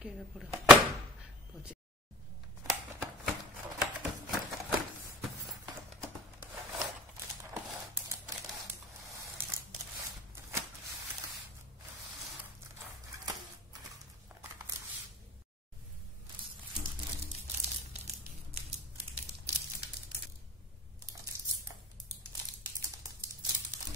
queda por aquí.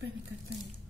very good thing.